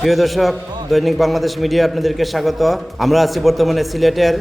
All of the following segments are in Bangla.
প্রিয় দর্শক, দৈনিক বাংলাদেশ মিডিয়া আপনাদেরকে স্বাগত। আমরা আছি বর্তমানে সিলেটের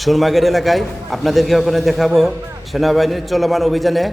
সুরমাগের এলাকায়। আপনাদেরকে ওখানে দেখাবো সেনাবাহিনীর চলমান অভিযানে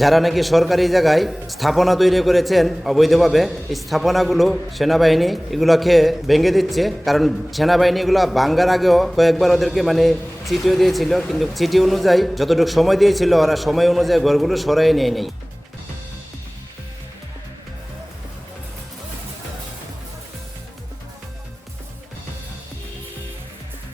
যারা নাকি সরকারি জায়গায় স্থাপনা তৈরি করেছেন, অবৈধভাবে এই স্থাপনাগুলো সেনাবাহিনী এগুলোকে ভেঙে দিচ্ছে। কারণ সেনাবাহিনীগুলো বাঙ্গার আগেও কয়েকবার ওদেরকে মানে চিঠিও দিয়েছিল, কিন্তু চিঠি অনুযায়ী যতটুকু সময় দিয়েছিল, ওরা সময় অনুযায়ী ঘরগুলো সরাই নিয়ে নেই।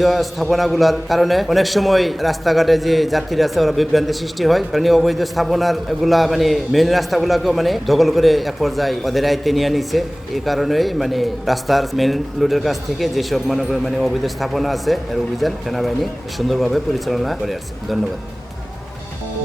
দেওয়া স্থাপনাগুলোর কারণে অনেক সময় রাস্তাঘাটে যে যাত্রীরা আছে, ওরা বিভ্রান্তি সৃষ্টি হয়। কারণ অবৈধ স্থাপনার এগুলা মানে মেন রাস্তাগুলাকেও মানে দখল করে এক পর্যায়ে ওদের আয়তে নিয়ে নিছে। এই কারণেই মানে রাস্তার মেন রোডের কাছ থেকে যেসব মনে করেন মানে অবৈধ স্থাপনা আছে, এর অভিযান সেনাবাহিনী সুন্দরভাবে পরিচালনা করে আসছে। ধন্যবাদ।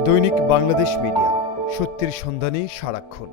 দৈনিক বাংলাদেশ মিডিয়া, সত্যির সন্ধানে সারাক্ষণ।